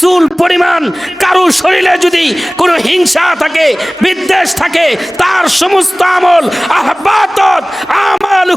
চুল পরিমাণ কারও শরীরে যদি কোনো হিংসা থাকে, বিদ্বেষ থাকে, তার সমস্ত আমল আহবাতত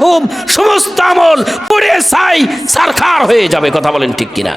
হুম সমস্ত আমল পুড়ে ছাই সারখার হয়ে যাবে, কথা বলেন ঠিক কিনা?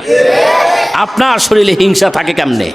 আপনার শরীরে হিংসা থাকে কেমনে?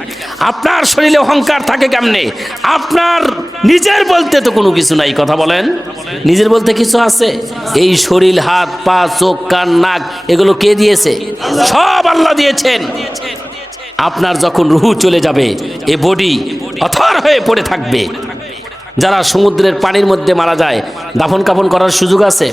আপনার শরীরে অহংকার থাকে কেমনে? আপনার নিজের বলতে তো কোনো কিছু নাই, কথা বলেন। নিজের বলতে কিছু আছে? এই শরীর, হাত, পা, চোখ, কান, নাক, এগুলো কে দিয়েছে? সব আল্লাহ দিয়েছেন। আপনার যখন রুহু চলে যাবে, এ বডি অথর হয়ে পড়ে থাকবে। যারা সমুদ্রের পানির মধ্যে মারা যায়, দাফন কাফন করার সুযোগ আছে?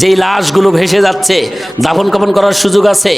যেই লাশগুলো ভেসে যাচ্ছে, দাফন কাফন করার সুযোগ আছে?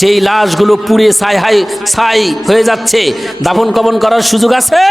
যেই লাশগুলো পুড়ে ছাই হাই, ছাই হয়ে যাচ্ছে, দাফন কাফন করার সুযোগ আছে?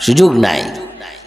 সুযোগ নাই।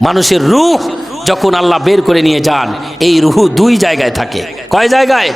মানুষের রূহ যখন আল্লাহ বের করে নিয়ে যান, এই রুহু দুই জায়গায় থাকে। কয় জায়গায়?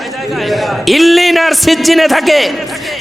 ইল্লিন আর সিজ্জিনে থাকে।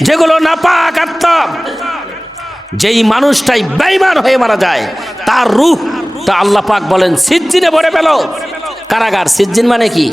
যেগুলো নাপাক, আত্মা। যেই মানুষটাই বেইমান হয়ে মারা যায়, তার রুহ, তা আল্লাহ পাক বলেন, সিজ্জিনে ভরে পেল কারাগার, সিজ্জিন মানে কি?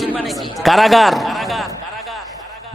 কারাগার।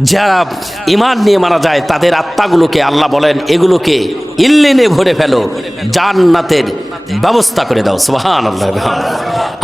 যারা ইমান নিয়ে মারা যায়, তাদের আত্মাগুলোকে আল্লাহ বলেন, এগুলোকে ইল্লিনে ভরে ফেলো, জান্নাতের ব্যবস্থা করে দাও সুবহান আল্লাহ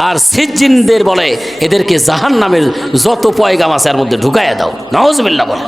আর সিজ্জিনদের বলে, এদেরকে জাহান নামের যত পয়গাম আছে, এর মধ্যে ঢুকাইয়া দাও। নওয়াজবিল্লাহ বলে।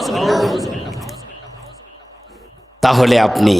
তাহলে আপনি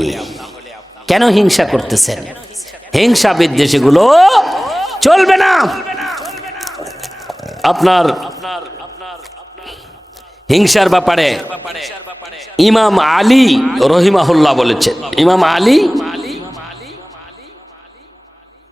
কেন হিংসা করতেছেন? হিংসা বিদ্বেষ এগুলো চলবে না। আপনার হিংসার ব্যাপারে ইমাম আলী রহিমাহুল্লাহ বলেছেন। ইমাম আলী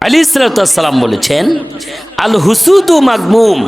আলী সালাম বলেছেন, আল হুসুদু মাগমুম।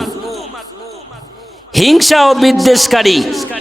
হিংসা ও বিদ্বেষকারী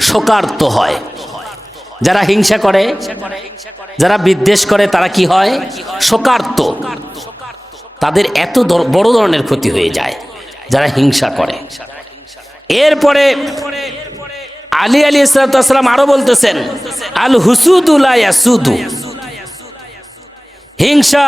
শোকার্ত হয়। যারা হিংসা করে, যারা বিদ্বেষ করে, তারা কি হয়? শোকার্ত। তাদের এত বড় ধরনের ক্ষতি হয়ে যায় যারা হিংসা করে। এরপরে আলী আলী ইসলাতাম আরও বলতেছেন, আল হুসুদুলা ইয়াসুদু। হিংসা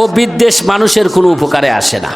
ও বিদ্বেষ মানুষের কোনো উপকারে আসে না।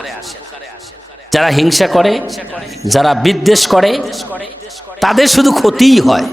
যারা হিংসা করে, যারা বিদ্বেষ করে, তাদের শুধু ক্ষতিই হয়।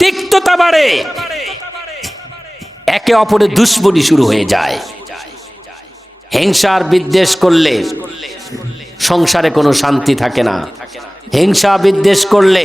তিক্ততা বাড়ে, একে অপরের দুশ্মনী শুরু হয়ে যায়। হিংসার বিদ্বেষ করলে সংসারে কোনো শান্তি থাকে না। হিংসা বিদ্বেষ করলে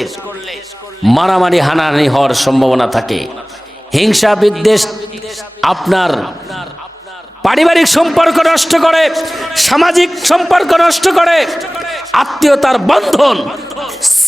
মারামারি, হানাহানি হওয়ার সম্ভাবনা থাকে। হিংসা বিদ্বেষ আপনার পারিবারিক সম্পর্ক নষ্ট করে, সামাজিক সম্পর্ক নষ্ট করে, আত্মীয়তার বন্ধন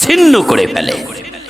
ছিন্ন করে ফেলে।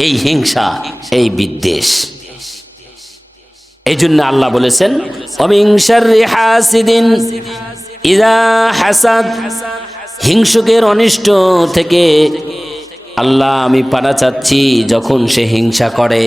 এই হিংসা, এই বিদ্বেষ। এই জন্য আল্লাহ বলেছেন অমিংসার হাসিদিন ইদা হাসাদ হিংসুকের অনিষ্ট থেকে আল্লাহ আমি পানা চাচ্ছি যখন সে হিংসা করে।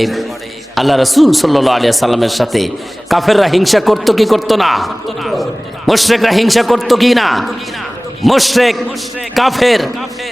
আল্লাহ রসুল সাল্লাহ আলিয়া সাল্লামের সাথে, কাফেররা হিংসা করতো কি করতো না? মোশরেকরা হিংসা করতো কি না? মোশরেক, কাফের,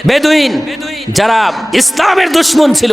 বেদুইন, যারা ইসলামের দুশ্মন ছিল,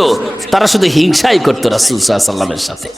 তারা শুধু হিংসাই করতো রাসুল সাল্লামের সাথে।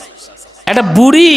একটা বুড়ি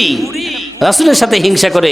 রাসুলের সাথে হিংসা করে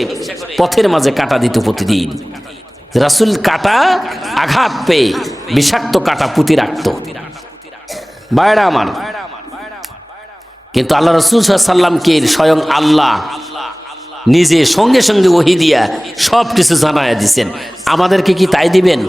পথের মাঝে কাটা দিত প্রতিদিন। রাসুল কাটা আঘাত পেয়ে বিষাক্ত কাটা পুঁতি রাখত। বাইরা আমার। কিন্তু আল্লাহ রসুল সাল্লামকে স্বয়ং আল্লাহ নিজে সঙ্গে সঙ্গে ওহি দিয়া সব কিছু জানাইয়া দিছেন। আমাদেরকে কি তাই দিবেন?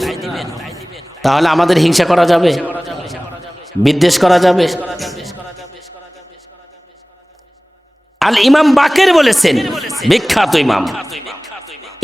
তাহলে আমাদের হিংসা করা যাবে? বিদ্বেষ করা যাবে? আল ইমাম বাকের বলেছেন, বিখ্যাত ইমাম।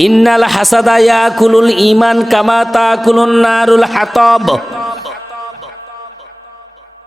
ইন্নাল হাসাদায়া কুলুল ইমান কামা তা কুলুন নারুল হাতব।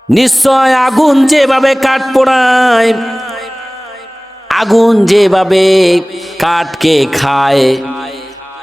নিশ্চয় আগুন যেভাবে কাঠ পোড়ায়, আগুন যেভাবে কাঠকে খায়,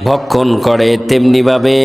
ভক্ষণ করে তেমনি ভাবে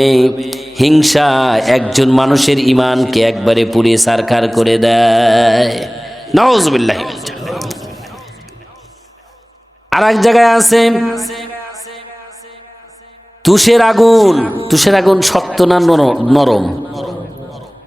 হিংসা একজন মানুষের ইমানকে একবারে পুড়িয়ে সারখার করে দেয়। নওয়াজবিল্লাহ আর এক জায়গায় আছে তুষের আগুন। তুষের আগুন শক্ত না নর- নরম?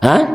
হ্যাঁ?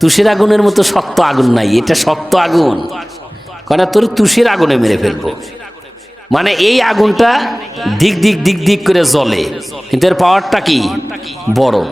তুষের আগুনের মতো শক্ত আগুন নাই। এটা শক্ত আগুন। কেন? তোর তুষের আগুনে মেরে ফেলব। মানে এই আগুনটা দিক দিক দিক দিক করে জ্বলে। কিন্তু এর পাওয়ারটা কি? বড়।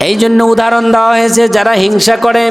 এই জন্য উদাহরণ দেওয়া হয়েছে, যারা হিংসা করে,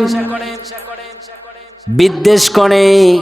বিদ্বেষ করে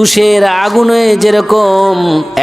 তুষের আগুনে যেরকম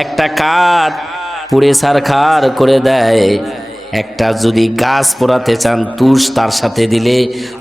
একটা কাঠ পুড়ে সারখার করে দেয়, একটা যদি গাছ পোড়াতে চান তুষ তার সাথে দিলে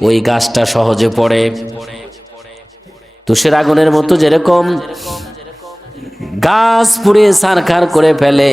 ওই গাছটা সহজে পড়ে। তুষের আগুনের মতো যেরকম গাছ পুড়ে সারখার করে ফেলে,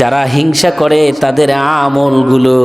যারা হিংসা করে তাদের আমলগুলো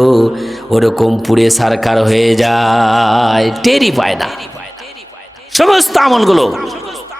ওরকম পুড়ে সারখার হয়ে যায় টেরি পায় না। সমস্ত আমলগুলো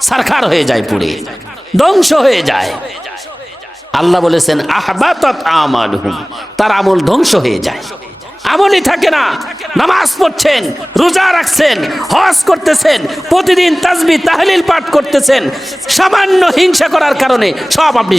সারখার হয়ে যায় পুড়ে, ধ্বংস হয়ে যায়। আল্লাহ বলেছেন আমালহুম, তার আমল ধ্বংস হয়ে যায়। আমলই থাকে না, নামাজ পড়ছেন, রোজা রাখছেন, হজ করতেছেন, প্রতিদিন তাজবি, তাহলিল পাঠ করতেছেন, সামান্য হিংসা করার কারণে সব আপনি